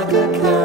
like a cat.